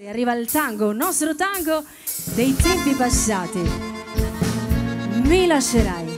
Arriva il tango, il nostro tango dei tempi passati. Mi lascerai.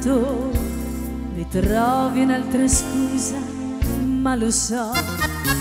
Rimandato, mi trovi un'altra scusa, ma lo so,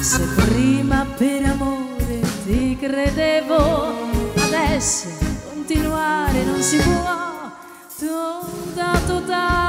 se prima per amore ti credevo, adesso continuare non si può, ti ho dato tanto,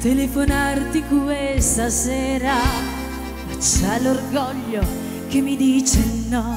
telefonarti questa sera, ma c'è l'orgoglio che mi dice no.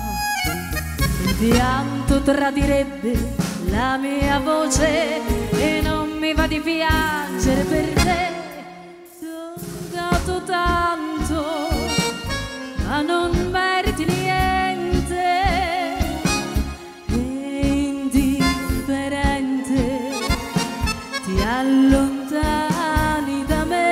Il pianto tradirebbe la mia voce e non mi va di piangere per te. Dato tanto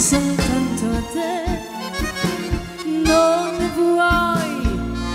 soltanto a te, non vuoi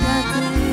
catene.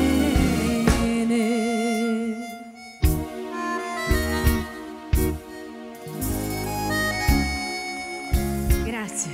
Grazie.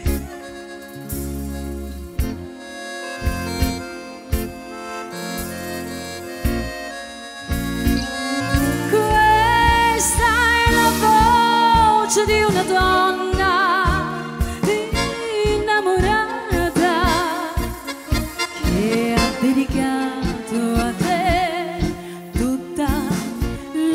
Questa è la voce di una donna